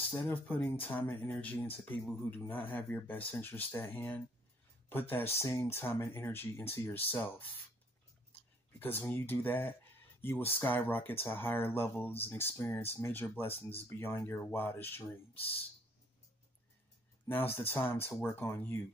instead of putting time and energy into people who do not have your best interest at hand, put that same time and energy into yourself. Because when you do that, you will skyrocket to higher levels and experience major blessings beyond your wildest dreams. Now's the time to work on you.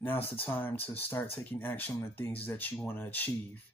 Now's the time to start taking action on the things that you want to achieve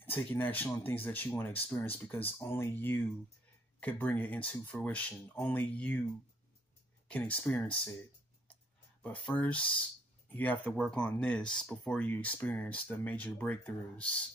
and taking action on things that you want to experience because only you could bring it into fruition. Only you can experience it. But first, you have to work on this before you experience the major breakthroughs.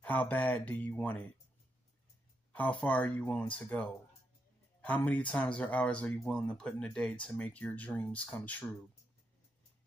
How bad do you want it? How far are you willing to go? How many times or hours are you willing to put in a day to make your dreams come true?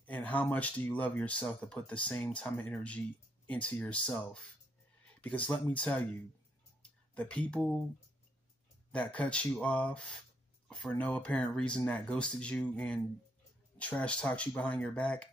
And how much do you love yourself to put the same time and energy into yourself? Because let me tell you, the people that cut you off for no apparent reason, that ghosted you and trash talked you behind your back,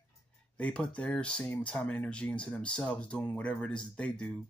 they put their same time and energy into themselves doing whatever it is that they do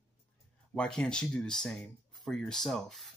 why can't you do the same for yourself?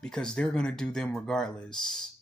Because they're going to do them regardless.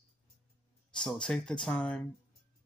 So take the time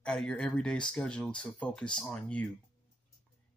out of your everyday schedule to focus on you,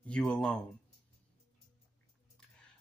you alone.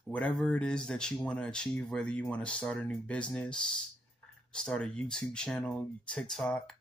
Whatever it is that you want to achieve, whether you want to start a new business, start a YouTube channel, TikTok,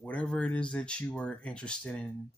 whatever it is that you are interested in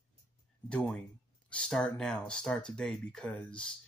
doing, start now, start today because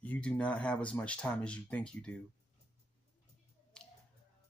you do not have as much time as you think you do.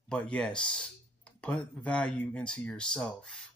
But yes, put value into yourself,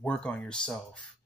work on yourself,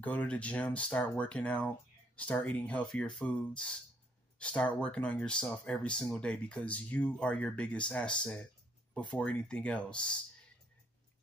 go to the gym, start working out, start eating healthier foods, start working on yourself every single day because you are your biggest asset before anything else.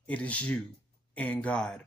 It is you and God.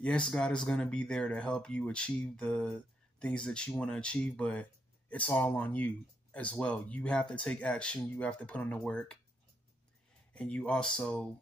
Yes, God is going to be there to help you achieve the things that you want to achieve, but it's all on you as well. You have to take action, you have to put on the work, and you also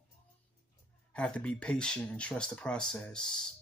have to be patient and trust the process.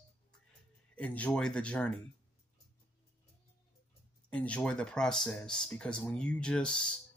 Enjoy the journey. Enjoy the process because when you just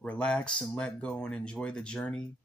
relax and let go and enjoy the journey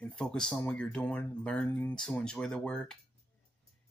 and focus on what you're doing, learning to enjoy the work,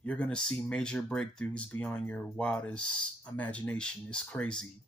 you're going to see major breakthroughs beyond your wildest imagination. It's crazy.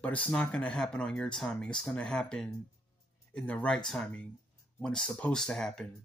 But it's not going to happen on your timing. It's going to happen in the right timing when it's supposed to happen.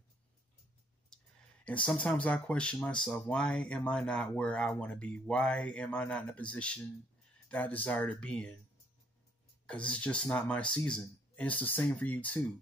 And sometimes I question myself why am I not where I want to be? Why am I not in a position that desire to be in? Because it's just not my season. And it's the same for you too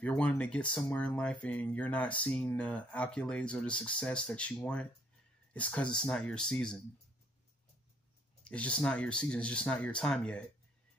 if you're wanting to get somewhere in life and you're not seeing the accolades or the success that you want, it's because it's not your season. It's just not your season. It's just not your time yet.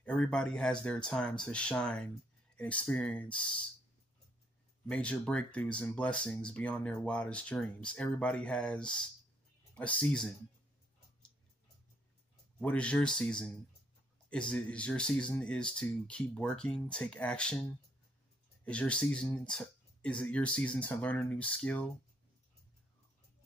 Everybody has their time to shine and experience major breakthroughs and blessings beyond their wildest dreams. Everybody has a season. What is your season? Is it is your season is to keep working, take action, is your season to, is it your season to learn a new skill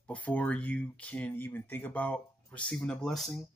before you can even think about receiving a blessing?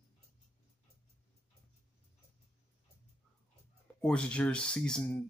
Or is it your season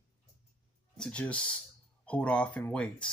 to just hold off and wait?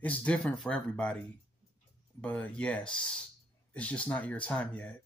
It's different for everybody, but yes, it's just not your time yet.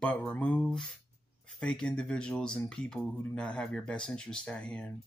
But remove fake individuals and people who do not have your best interest at hand.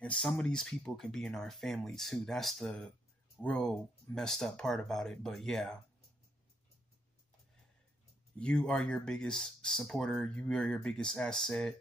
And some of these people can be in our family too. That's the real messed up part about it. But yeah, you are your biggest supporter, you are your biggest asset.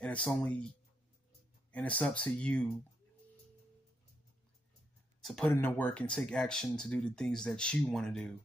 And it's only, and it's up to you to put in the work and take action to do the things that you want to do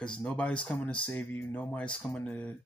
because nobody's coming to save you. Nobody's coming to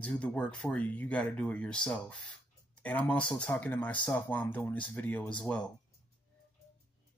do the work for you. You got to do it yourself. And I'm also talking to myself while I'm doing this video as well.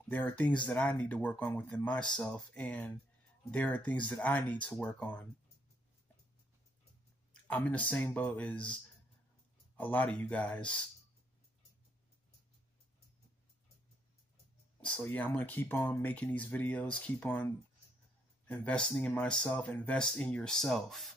There are things that I need to work on within myself, and there are things that I need to work on. I'm in the same boat as a lot of you guys. So yeah, I'm gonna keep on making these videos, keep on investing in myself, invest in yourself.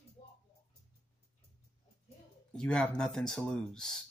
You have nothing to lose.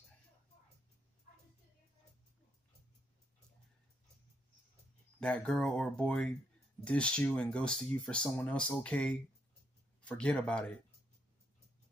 That girl or boy dissed you and goes to you for someone else, okay, forget about it.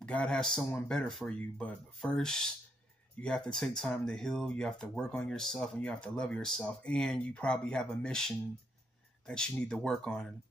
God has someone better for you, but first you have to take time to heal, you have to work on yourself, and you have to love yourself. And you probably have a mission that you need to work on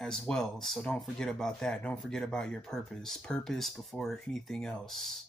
as well. So don't forget about that. Don't forget about your purpose. Purpose before anything else.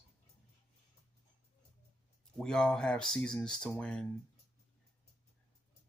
We all have seasons to when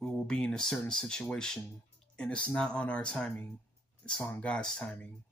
we will be in a certain situation, and it's not on our timing, it's on God's timing.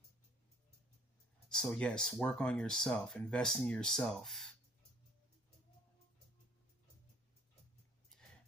So, yes, work on yourself, invest in yourself.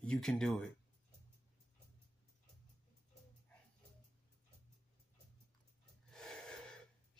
You can do it.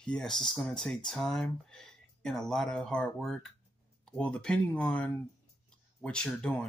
Yes, it's going to take time and a lot of hard work. Well, depending on what you're doing.